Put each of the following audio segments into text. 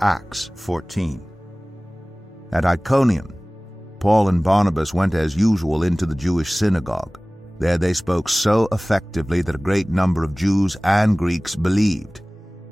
Acts 14. At Iconium, Paul and Barnabas went as usual into the Jewish synagogue. There they spoke so effectively that a great number of Jews and Greeks believed.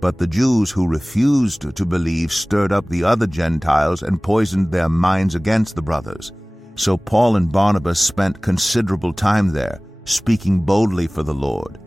But the Jews who refused to believe stirred up the other Gentiles and poisoned their minds against the brothers. So Paul and Barnabas spent considerable time there, speaking boldly for the Lord,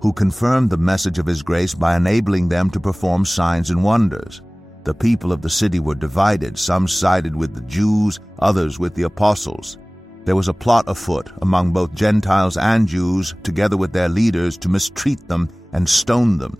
who confirmed the message of his grace by enabling them to perform signs and wonders. The people of the city were divided. Some sided with the Jews, others with the apostles. There was a plot afoot among both Gentiles and Jews, together with their leaders, to mistreat them and stone them.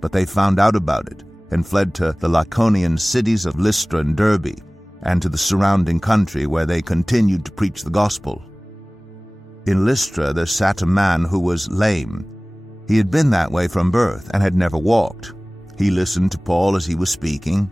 But they found out about it and fled to the Lycaonian cities of Lystra and Derbe, and to the surrounding country, where they continued to preach the gospel. In Lystra there sat a man who was lame. He had been that way from birth and had never walked. He listened to Paul as he was speaking.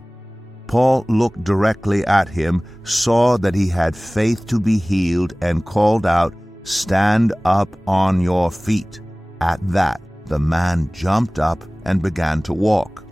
Paul looked directly at him, saw that he had faith to be healed, and called out, Stand up on your feet. At that, the man jumped up and began to walk.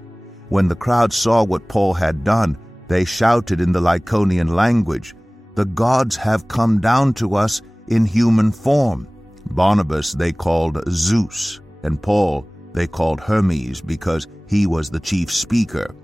When the crowd saw what Paul had done, they shouted in the Lycaonian language, The gods have come down to us in human form. Barnabas they called Zeus, and Paul they called Hermes because he was the chief speaker.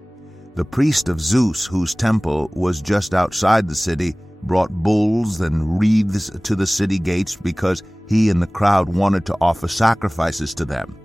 The priest of Zeus, whose temple was just outside the city, brought bulls and wreaths to the city gates because he and the crowd wanted to offer sacrifices to them.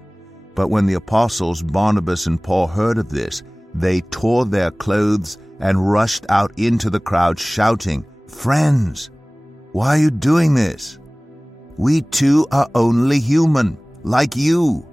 But when the apostles Barnabas and Paul heard of this, they tore their clothes and rushed out into the crowd, shouting, Friends, why are you doing this? We too are only human, like you.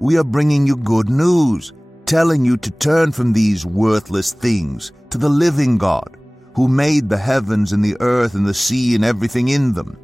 We are bringing you good news, telling you to turn from these worthless things to the living God, who made the heavens and the earth and the sea and everything in them.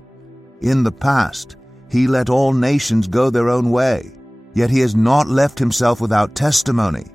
In the past, he let all nations go their own way, yet he has not left himself without testimony.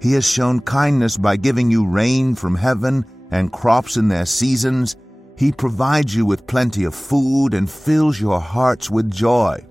He has shown kindness by giving you rain from heaven and crops in their seasons. He provides you with plenty of food and fills your hearts with joy.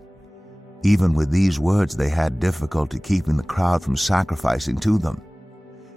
Even with these words, they had difficulty keeping the crowd from sacrificing to them.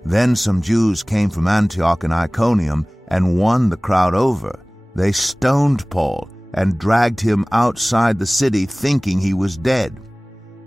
Then some Jews came from Antioch and Iconium and won the crowd over. They stoned Paul and dragged him outside the city, thinking he was dead.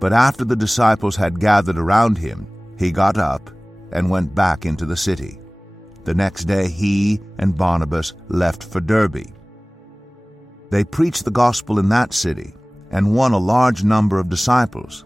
But after the disciples had gathered around him, he got up and went back into the city. The next day he and Barnabas left for Derbe. They preached the gospel in that city and won a large number of disciples.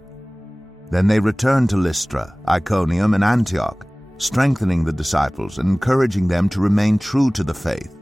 Then they returned to Lystra, Iconium, and Antioch, strengthening the disciples and encouraging them to remain true to the faith.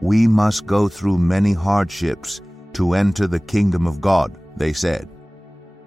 We must go through many hardships to enter the kingdom of God, they said.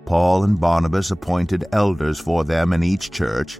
Paul and Barnabas appointed elders for them in each church,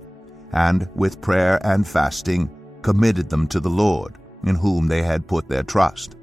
and with prayer and fasting committed them to the Lord, in whom they had put their trust.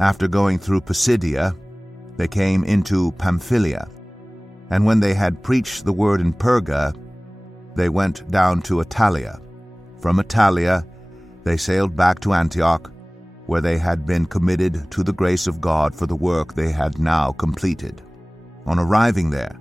After going through Pisidia, they came into Pamphylia. And when they had preached the word in Perga, they went down to Attalia. From Attalia, they sailed back to Antioch, where they had been committed to the grace of God for the work they had now completed. On arriving there,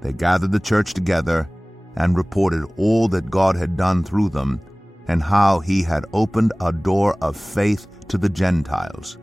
they gathered the church together and reported all that God had done through them and how he had opened a door of faith to the Gentiles.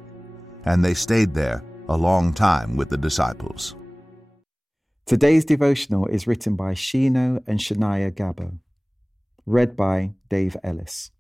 And they stayed there a long time with the disciples. Today's devotional is written by Shino and Shania Gabo, read by Dave Ellis.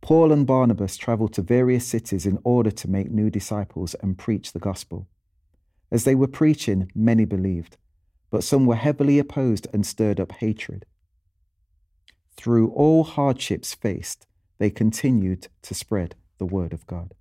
Paul and Barnabas traveled to various cities in order to make new disciples and preach the gospel. As they were preaching, many believed, but some were heavily opposed and stirred up hatred. Through all hardships faced, they continued to spread the word of God.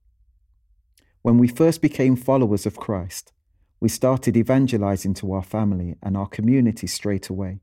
When we first became followers of Christ, we started evangelizing to our family and our community straight away.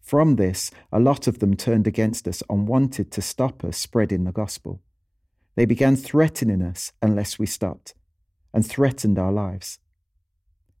From this, a lot of them turned against us and wanted to stop us spreading the gospel. They began threatening us unless we stopped, and threatened our lives.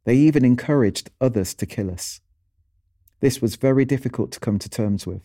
They even encouraged others to kill us. This was very difficult to come to terms with.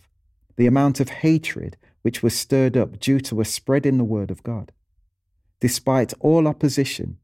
The amount of hatred which was stirred up due to us spreading the word of God. Despite all opposition,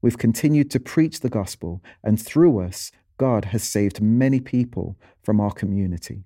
we've continued to preach the gospel, and through us, God has saved many people from our community.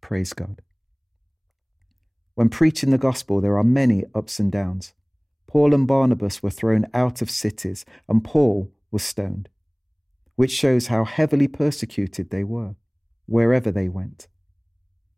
Praise God. When preaching the gospel, there are many ups and downs. Paul and Barnabas were thrown out of cities, and Paul was stoned, which shows how heavily persecuted they were wherever they went.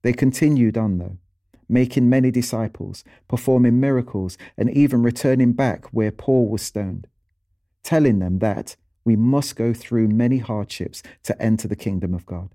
They continued on, though, making many disciples, performing miracles, and even returning back where Paul was stoned, telling them that we must go through many hardships to enter the kingdom of God.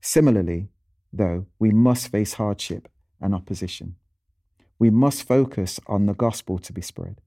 Similarly, though, we must face hardship and opposition. We must focus on the gospel to be spread.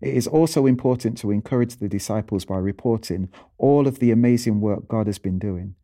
It is also important to encourage the disciples by reporting all of the amazing work God has been doing,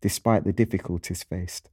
despite the difficulties faced.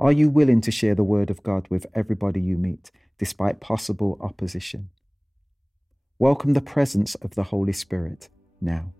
Are you willing to share the word of God with everybody you meet, despite possible opposition? Welcome the presence of the Holy Spirit now.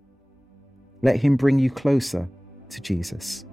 Let him bring you closer to Jesus.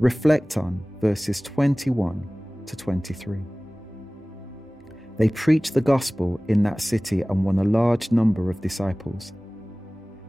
Reflect on verses 21 to 23. They preached the gospel in that city and won a large number of disciples.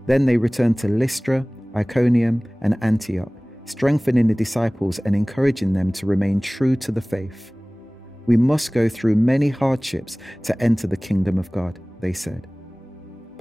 Then they returned to Lystra, Iconium, and Antioch, strengthening the disciples and encouraging them to remain true to the faith. We must go through many hardships to enter the kingdom of God, they said.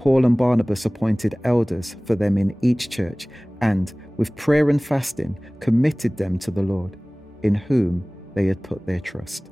Paul and Barnabas appointed elders for them in each church and, with prayer and fasting, committed them to the Lord, in whom they had put their trust.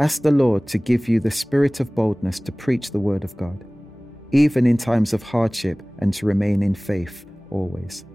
Ask the Lord to give you the spirit of boldness to preach the word of God, even in times of hardship, and to remain in faith always.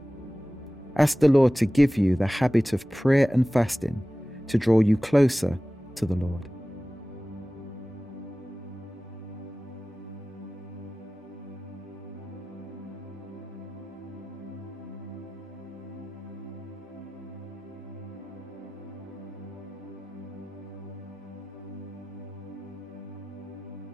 Ask the Lord to give you the habit of prayer and fasting to draw you closer to the Lord.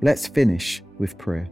Let's finish with prayer.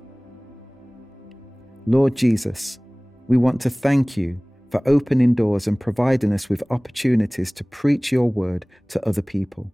Lord Jesus, we want to thank you for opening doors and providing us with opportunities to preach your word to other people.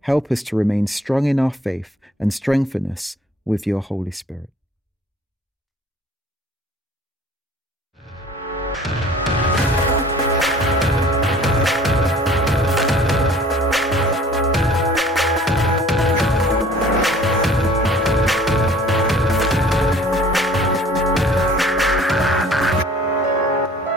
Help us to remain strong in our faith and strengthen us with your Holy Spirit.